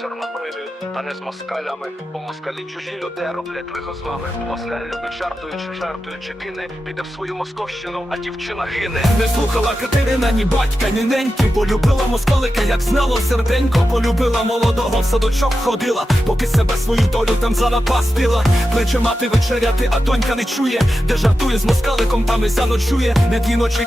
чорнобриві, та не з москалями, бо москалі чужі люди роблять лихо з вами. Москаль любить жартуючи, жартуючи кине, піде в свою московщину, а дівчина гине. Не слухала Катерина ні батька, ні неньки. Полюбила москалика, як знало серденько. Полюбила молодого, в садочок ходила. Поки себе свою долю там занапастила Кличе мати вечеряти, а донька не чує. Де жартує з москаликом, там і заночує. Не дві ночі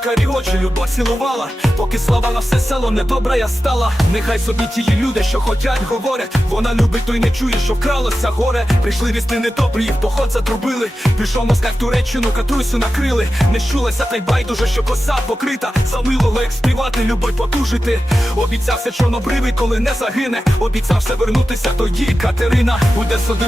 карі очі любов цілувала. Поки слава на все село недобра я стала. Нехай собі ті люди, що хотять, говорять. Вона любить, той не чує, що вкралося горе. Прийшли вісти недобрі, в поход затрубили. Пішов москаль Туреччину, катрусю накрили. Не щулася та й байдуже, що коса покрита. Замилого як співати, любить потужити. Обіцявся чорнобривий, коли не загине. Обіцявся вернутися тоді Катерина. Буде собі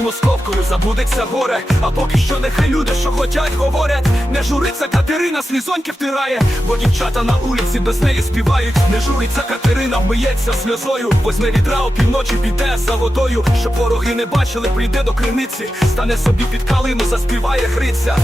московкою, забудеться горе. А поки що нехай люди, що хотять, говорять. Не журиться Катерина, слізоньки втирає. Бо дівчата на улиці без неї співають. Не журиться Катерина, вмиється сльозою. Возьме відра опівночі, піде за водою Щоб вороги не бачили, прийде до криниці Стане собі під калину, заспіває Гриця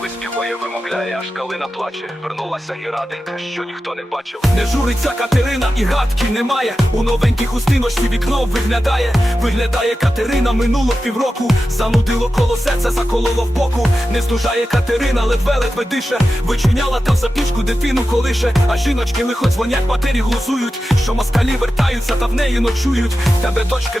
Виспівує, вимовляє, аж калина плаче. Вернулася і раденька, що ніхто не бачив. Не журиться Катерина і гадки немає. У новенькій хустиночці вікно виглядає. Виглядає Катерина минуло півроку. Занудило коло серця, закололо в боку. Не здужає Катерина, ледве ледве дише. Вичиняла там за пічку дитину колише. А жіночки лихо дзвонять, матері глузують. Що москалі вертаються та в неї ночують. Тебе дочка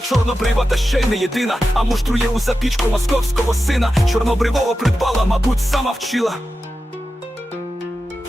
чорнобрива, та ще й не єдина. А муштрує у запічку московського сина. Чорнобривого придбала, мабуть, сама вчила. 老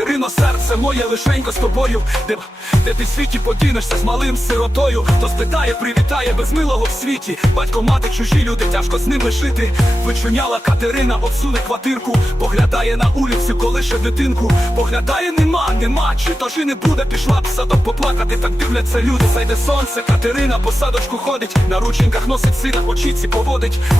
Катерино, серце моє лишенько з тобою, де, де ти в світі подінешся з малим сиротою, хто спитає, привітає без милого в світі. Батько, мати, чужі люди, тяжко з ними жити. Вичуняла Катерина, обсуне квартирку, поглядає на улицю, колише дитинку. Поглядає, нема, нема, чи то ж і не буде, пішла б в садок поплакати, так дивляться люди. Зайде сонце, Катерина по садочку ходить, на рученьках носить сина, очіці поводить.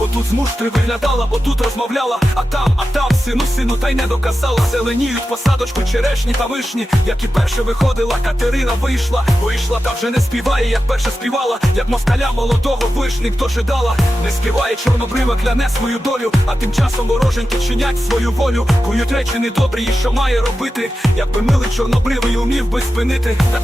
Отут з муштри виглядала, отут розмовляла, а там, а там, сину, сину, та й не доказала. Зеленіють по садочку черешні та вишні, як і перше виходила, Катерина вийшла, вийшла та вже не співає, як перше співала, як москаля молодого вишник дожидала. Не співає чорнобрива, кляне свою долю, а тим часом вороженьки чинять свою волю. Кують речі недобрі, і що має робити, якби милий чорнобривий умів би спинити. Так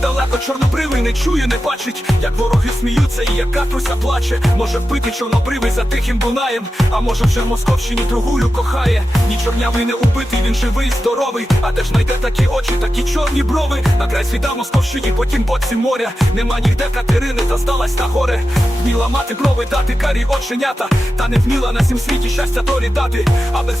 далеко чорнобривий не чує, не бачить, як вороги сміються, і як катруся плаче. Може впити чорнобривий за тихим дунаєм, а може вже в Московщині другую кохає. Ні чорнявий не убитий, він живий, здоровий. А де ж знайде такі очі, такі чорні брови. На край світа Московщині, потім боці моря. Нема ніде Катерини, та здалась на горе. Вміла мати брови, дати карі оченята, та не вміла на сім світі щастя долі дати. А без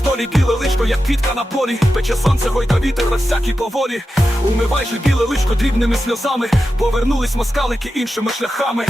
долі біле личко, як квітка на полі. Пече сонце, гойда вітер, всякі поволі. Умивай же біле личко дрібними сльозами. Повернулись москалики іншими шляхами.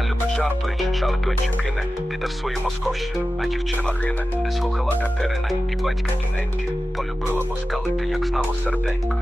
Любить жартуючи, жартуючи кине, піде в свою московщину, а дівчина гине. Не слухала Катерина і батька кіненьки. Полюбила москалити, як знало серденько.